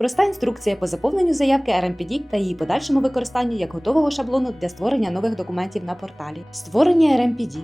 Проста інструкція по заповненню заявки RMPD та її подальшому використанню як готового шаблону для створення нових документів на порталі. Створення RMPD.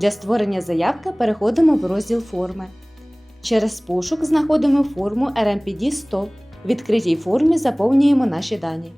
Для створення заявки переходимо в розділ форми. Через пошук знаходимо форму RMPD 100. В відкритій формі заповнюємо наші дані.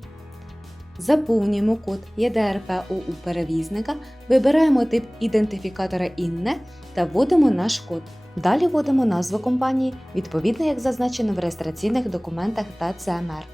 Заповнюємо код ЄДРПОУ перевізника, вибираємо тип ідентифікатора інне та вводимо наш код. Далі вводимо назву компанії, відповідно як зазначено в реєстраційних документах та ЦМР.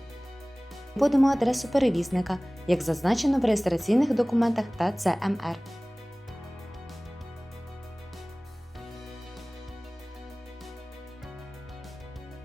Вводимо адресу перевізника, як зазначено в реєстраційних документах та ЦМР.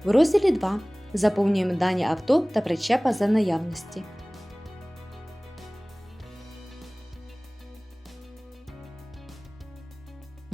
В розділі 2 заповнюємо дані авто та причепа за наявності.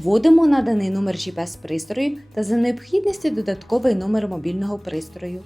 Вводимо наданий номер GPS пристрою та за необхідності додатковий номер мобільного пристрою.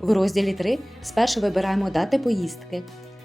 В розділі 3 спершу вибираємо дати поїздки.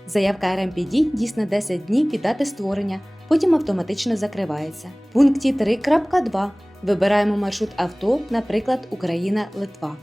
Заявка RMPD дійсна 10 днів від дати створення, потім автоматично закривається. В пункті 3.2 вибираємо маршрут авто, наприклад, Україна-Литва.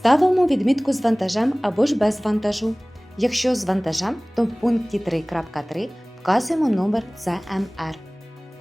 Ставимо відмітку з вантажем або ж без вантажу. Якщо з вантажем, то в пункті 3.3 вказуємо номер CMR.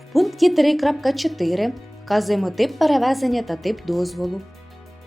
В пункті 3.4 вказуємо тип перевезення та тип дозволу.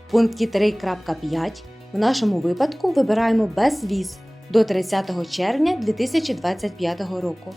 В пункті 3.5 в нашому випадку вибираємо без віз до 30 червня 2025 року.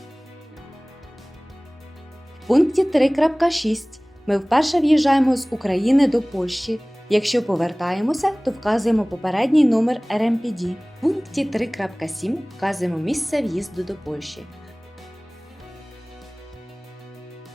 В пункті 3.6 ми вперше в'їжджаємо з України до Польщі. Якщо повертаємося, то вказуємо попередній номер RMPD. В пункті 3.7 вказуємо місце в'їзду до Польщі.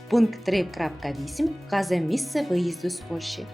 Пункт 3.8 вказує місце виїзду з Польщі.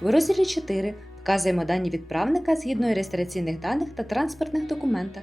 В розділі 4 вказуємо дані відправника згідно реєстраційних даних та транспортних документах.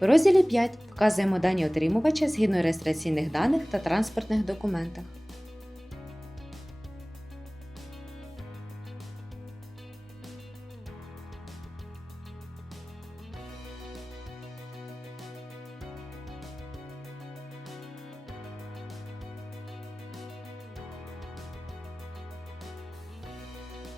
В розділі 5 вказуємо дані отримувача згідно реєстраційних даних та транспортних документах.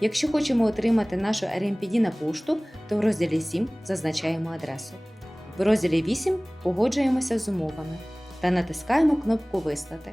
Якщо хочемо отримати нашу RMPD на пошту, то в розділі 7 зазначаємо адресу. В розділі 8 погоджуємося з умовами та натискаємо кнопку Вислати.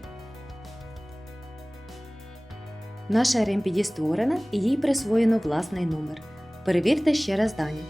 Наша RMPD створена і їй присвоєно власний номер. Перевірте ще раз дані.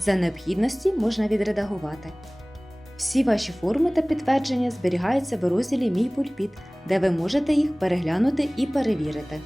За необхідності можна відредагувати. Всі ваші форми та підтвердження зберігаються в розділі Мій пульпіт, де ви можете їх переглянути і перевірити.